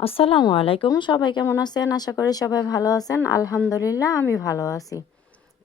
আসসালামু আলাইকুম। সবাই কেমন আছেন? আশা করি সবাই ভালো আছেন। আলহামদুলিল্লাহ, আমি ভালো আছি।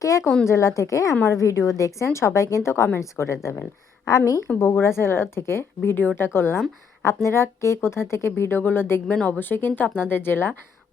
কে কোন জেলা থেকে আমার ভিডিও দেখছেন, সবাই কিন্তু কমেন্টস করে দেবেন। আমি বগুড়া জেলা থেকে ভিডিওটা করলাম। আপনারা কে কোথা থেকে ভিডিওগুলো দেখবেন, অবশ্যই কিন্তু আপনাদের জেলা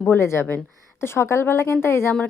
বলে যাবেন। তো সকালবেলা কিন্তু এই যে আমার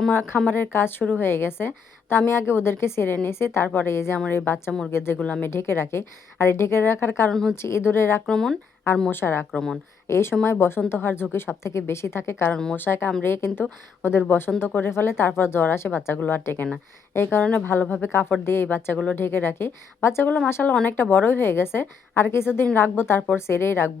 খামারের কাজ শুরু হয়ে গেছে। তো আমি আগে ওদেরকে সেরে নিয়েছি, তারপরে এই যে আমার এই বাচ্চা মুরগির যেগুলো আমি ঢেকে রাখি। আর এই ঢেকে রাখার কারণ হচ্ছে ইঁদুরের আক্রমণ। আর মশার আক্রমণ। এই সময় বসন্ত হওয়ার ঝুঁকি সব থেকে বেশি থাকে কারণ মশায় কামড়িয়ে কিন্তু ওদের বসন্ত করে ফেলে, তারপর জ্বর আসে, বাচ্চাগুলো আর টেকে না। এই কারণে ভালোভাবে কাপড় দিয়ে এই বাচ্চাগুলো ঢেকে রাখি। বাচ্চাগুলো মাসাল্লাহ অনেকটা বড়ই হয়ে গেছে। আর কিছুদিন রাখব, তারপর সেরেই রাখব।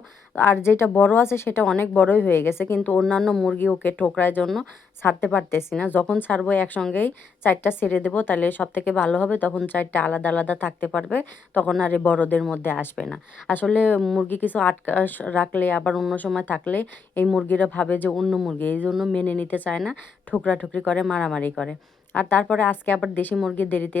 আর যেটা বড় আছে সেটা অনেক বড়ই হয়ে গেছে। কিন্তু অন্যান্য মুরগি ওকে ঠোকরার জন্য ছাড়তে পারতেছি না। যখন ছাড়বো একসঙ্গেই চারটা ছেড়ে দেবো, তাহলে সব থেকে ভালো হবে। তখন চারটা আলাদা আলাদা থাকতে পারবে। তখন আর এই বড়দের মধ্যে আসবে না। আসলে মুরগি কিছু আটকা রাখলে, আবার অন্য সময় থাকলে এই মুরগিরা ভাবে যে অন্য মুরগি, এই জন্য মেনে নিতে চায় না ঠোকরা ঠুকরি করে, মারামারি করে। আর তারপরে আজকে আবার দেশি মুরগি দেরিতে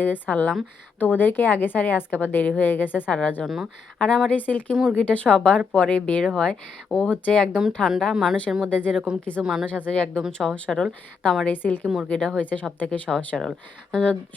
ছাড়লাম। তো ওদেরকে আগে সারি আজকে আবার দেরি হয়ে গেছে ছাড়ার জন্য। আর আমার এই সিল্কি মুরগিটা সবার পরে বের হয়। ও হচ্ছে একদম ঠান্ডা, মানুষের মধ্যে যেরকম কিছু মানুষ আছে একদম সহজ সরল, তো আমার এই সিল্কি মুরগিটা হয়েছে সব থেকে সহজ সরল।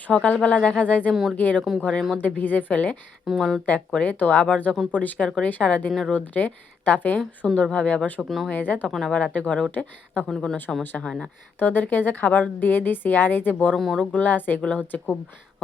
সকালবেলা দেখা যায় যে মুরগি এরকম ঘরের মধ্যে ভিজে ফেলে, মল ত্যাগ করে। তো আবার যখন পরিষ্কার করে সারাদিনে রোদ্রে তাপে সুন্দরভাবে আবার শুকনো হয়ে যায়, তখন আবার রাতে ঘরে ওঠে তখন কোনো সমস্যা হয় না। তো ওদেরকে যে খাবার দিয়ে দিছি, আর এই যে বড় মোরগগুলো আছে, এগুলো হচ্ছে খুব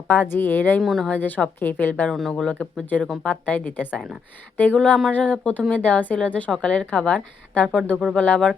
পাজি, এরাই মনে হয় যে সব খেয়ে ফেলবে, আর অন্যগুলোকে যেরকম পাত্তাই দিতে চায় না। তো এগুলো আমার প্রথমে দেওয়া ছিল যে সকালের খাবার, তারপর দুপুরবেলা আবার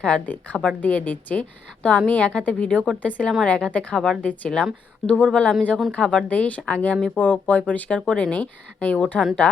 খাবার দিয়ে দিচ্ছি। তো আমি এক হাতে ভিডিও করতেছিলাম আর এক হাতে খাবার দিচ্ছিলাম। দুপুরবেলা আমি যখন খাবার দিই, আগে আমি পয় পরিষ্কার করে নিই, এই উঠানটা।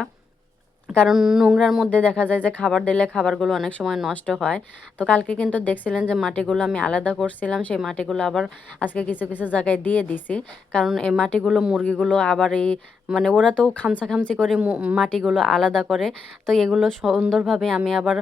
কারণ নোংরার মধ্যে দেখা যায় যে খাবার দিলে খাবারগুলো অনেক সময় নষ্ট হয়। তো কালকে কিন্তু দেখছিলেন যে মাটিগুলো আমি আলাদা করছিলাম, সেই মাটিগুলো আবার আজকে কিছু কিছু জায়গায় দিয়ে দিছি। কারণ এই মাটিগুলো, মুরগিগুলো আবার এই মানে ওরা তো খামচা খামচি করে মাটিগুলো আলাদা করে। তো এগুলো সুন্দরভাবে আমি আবার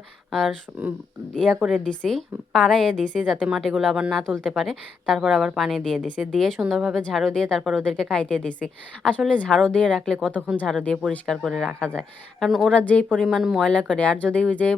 ইয়া করে দিছি, পাড়াইয়ে দিছি যাতে মাটিগুলো আবার না তুলতে পারে। তারপর আবার পানি দিয়ে দিছি। দিয়ে সুন্দরভাবে ঝাড়ু দিয়ে তারপর ওদেরকে খাইতে দিছি। আসলে ঝাড়ু দিয়ে রাখলে কতক্ষণ ঝাড়ু দিয়ে পরিষ্কার করে রাখা যায়? কারণ ওরা যেই পরিমাণ ময়লা করে, আর যদি ওই যে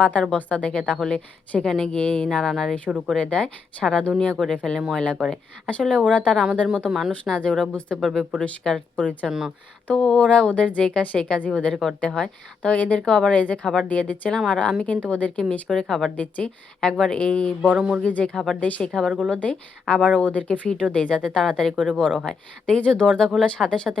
পাতার বস্তা দেখে তাহলে সেখানে গিয়ে নাড়ানাড়ি শুরু করে দেয়, সারা দুনিয়া করে ফেলে ময়লা করে। আসলে ওরা তার আমাদের মতো মানুষ না যে ওরা বুঝতে পারবে পরিষ্কার, পরিচ্ছন্ন। তো ওরা ওদের যে কাজ সেই কাজই ওদের করতে হয়। তো এদেরকেও আবার এই যে খাবার দিয়ে দিচ্ছিলাম, আর আমি কিন্তু ওদেরকে মিস করে খাবার দিচ্ছি। একবার এই বড় মুরগি যে খাবার দেয় সেই খাবারগুলো দেই, আবার ওদেরকে ফিটও দেয় যাতে তাড়াতাড়ি করে বড় হয়। তো এই যে দরজা খোলার সাথে সাথে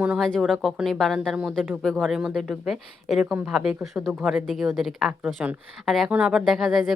মনে হয় যে ওরা কখনোই বারান্দার মধ্যে ঢুকবে, ঘরের মধ্যে ঢুকবে, এরকম ভাবে শুধু ঘরের দিকে ওদের আকর্ষণ আর এখন আবার দেখা যায় যে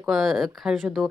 শুধু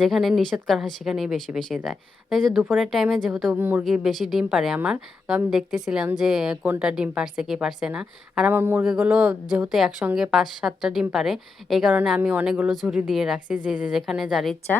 যেখানে নিষেধ করা হয় সেখানেই বেশি বেশি যায়। তাই যে দুপুরের টাইমে যেহেতু মুরগি বেশি ডিম পারে আমার, তো আমি দেখতেছিলাম যে কোনটা ডিম পারছে কি পারছে না। আর আমার মুরগিগুলো যেহেতু একসঙ্গে পাঁচ সাতটা ডিম পারে, এই কারণে আমি অনেকগুলো ঝুড়ি দিয়ে রাখছি যে যে, যেখানে যার ইচ্ছা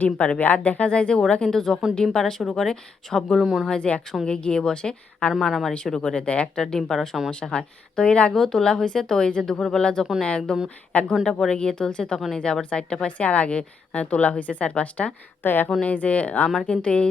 ডিম পারবে। আর দেখা যায় যে ওরা কিন্তু যখন ডিম পাড়া শুরু করে, সবগুলো মনে হয় যে একসঙ্গে গিয়ে বসে আর মারামারি শুরু করে দেয়। একটা ডিম পাড়ার সমস্যা হয়। তো এর আগেও তোলা হয়েছে, তো এই যে দুপুরবেলা যখন একদম এক ঘণ্টা পরে গিয়ে তুলছে, তখন এই যে আবার চারটা পাইছি, আর আগে তোলা হয়েছে চার পাঁচটা। তো এখন এই যে আমার কিন্তু এই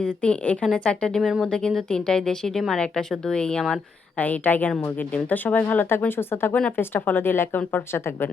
এখানে চারটা ডিমের মধ্যে কিন্তু তিনটাই দেশি ডিম, আর একটা শুধু এই আমার এই টাইগার মুরগির ডিম। তো সবাই ভালো থাকবেন, সুস্থ থাকবেন, আর পেজটা ফলো দিয়ে লাইক কমেন্ট পর থাকবেন।